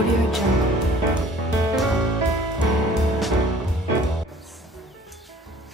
Audio Jungle.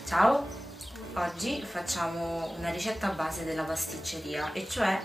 Ciao, oggi facciamo una ricetta base della pasticceria e cioè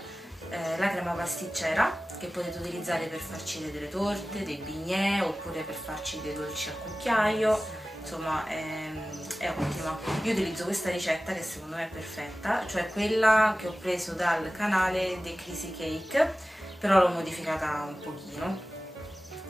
eh, la crema pasticcera che potete utilizzare per farci delle torte, dei bignè oppure per farci dei dolci a cucchiaio. Insomma è, è ottima. Io utilizzo questa ricetta che secondo me è perfetta cioè quella che ho preso dal canale The Crazy Cake però l'ho modificata un pochino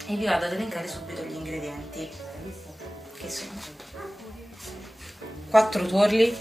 e vi vado ad elencare subito gli ingredienti che sono 4 tuorli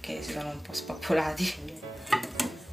che si sono un po' spappolati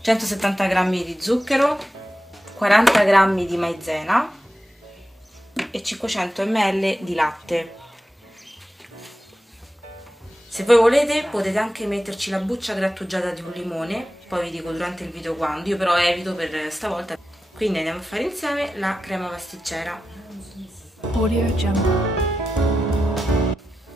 170 g di zucchero 40 g di maizena e 500 ml di latte se voi volete potete anche metterci la buccia grattugiata di un limone, poi vi dico durante il video quando, io però evito per stavolta. Quindi andiamo a fare insieme la crema pasticcera. Audio Jungle.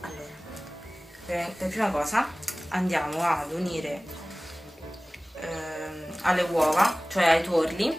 Allora, per, per prima cosa andiamo ad unire ehm, alle uova, cioè ai tuorli,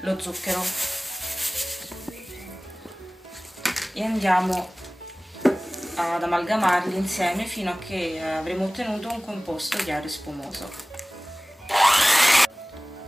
lo zucchero e andiamo ad amalgamarli insieme fino a che avremo ottenuto un composto chiaro e spumoso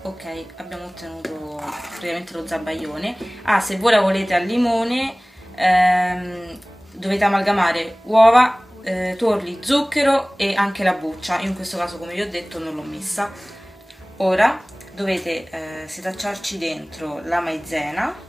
ok abbiamo ottenuto praticamente lo zabaione ah se voi la volete al limone ehm, dovete amalgamare uova eh, torli, zucchero e anche la buccia. In questo caso come vi ho detto non l'ho messa. Ora dovete eh, setacciarci dentro la maizena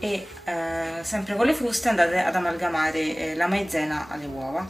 e eh, sempre con le fruste andate ad amalgamare eh, la maizena alle uova.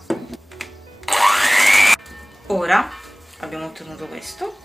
Ora abbiamo ottenuto questo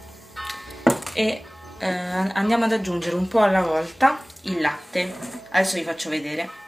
e eh, andiamo ad aggiungere un po' alla volta il latte. Adesso vi faccio vedere.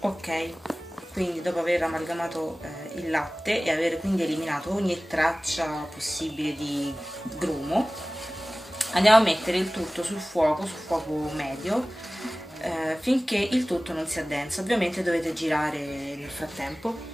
Ok quindi dopo aver amalgamato eh, il latte e aver quindi eliminato ogni traccia possibile di grumo andiamo a mettere il tutto sul fuoco, sul fuoco medio eh, finché il tutto non si addensa. Ovviamente dovete girare nel frattempo.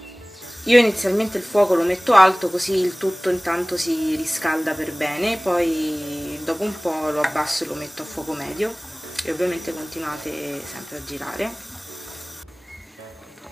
Io inizialmente il fuoco lo metto alto così il tutto intanto si riscalda per bene poi dopo un po' lo abbasso e lo metto a fuoco medio e ovviamente continuate sempre a girare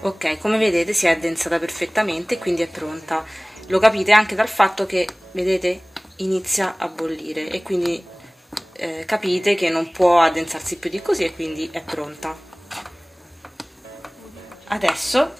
ok come vedete si è addensata perfettamente quindi è pronta. Lo capite anche dal fatto che vedete inizia a bollire e quindi eh, capite che non può addensarsi più di così e quindi è pronta. Adesso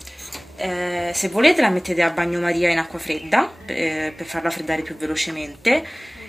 eh, se volete la mettete a bagnomaria in acqua fredda eh, per farla freddare più velocemente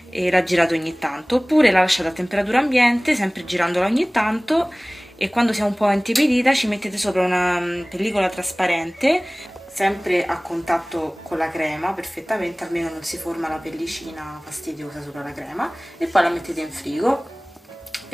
e la girate ogni tanto oppure la lasciate a temperatura ambiente sempre girandola ogni tanto e quando sia un po' intepidita ci mettete sopra una mm, pellicola trasparente sempre a contatto con la crema perfettamente almeno non si forma la pellicina fastidiosa sopra la crema e poi la mettete in frigo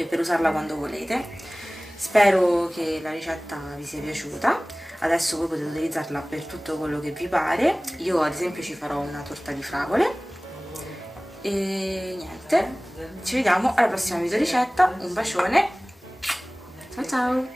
per usarla quando volete. Spero che la ricetta vi sia piaciuta. Adesso voi potete utilizzarla per tutto quello che vi pare. Io ad esempio ci farò una torta di fragole. E niente ci vediamo alla prossima video ricetta. Un bacione Ciao ciao!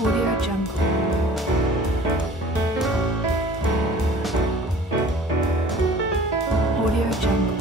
Audio Jungle. Audio Jungle.